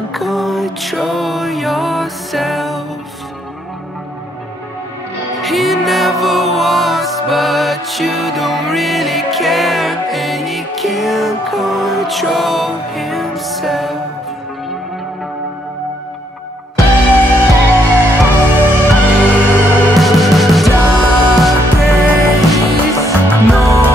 can't control yourself. He never was, but you don't really care, and you can't control.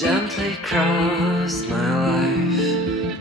Gently cross my life.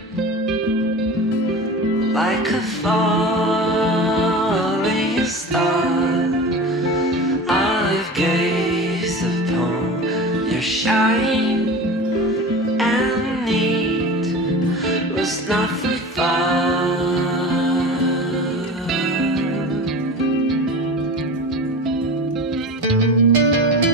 Like a falling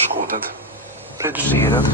shkotet, prej të zhiret,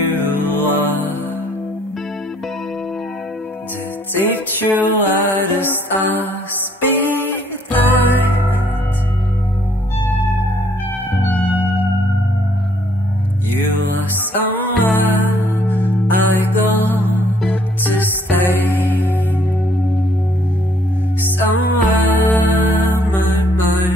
you are, to teach you how to start.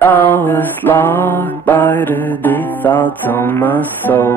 Door was locked by the deep thoughts on my soul.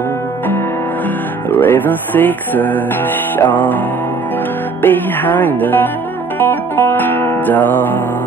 The raven seeks a shore behind the door.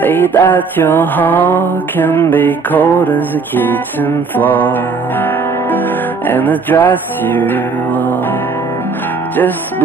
Say that your heart can be cold as a kitchen floor And the dress you just and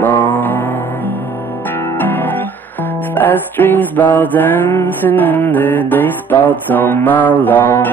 more Fast dreams about dancing in the day spots on my lawn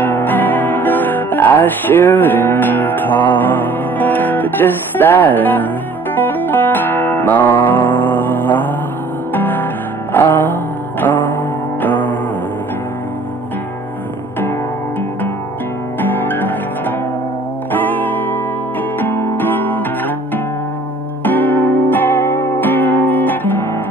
I shouldn't pause, but just that uh, and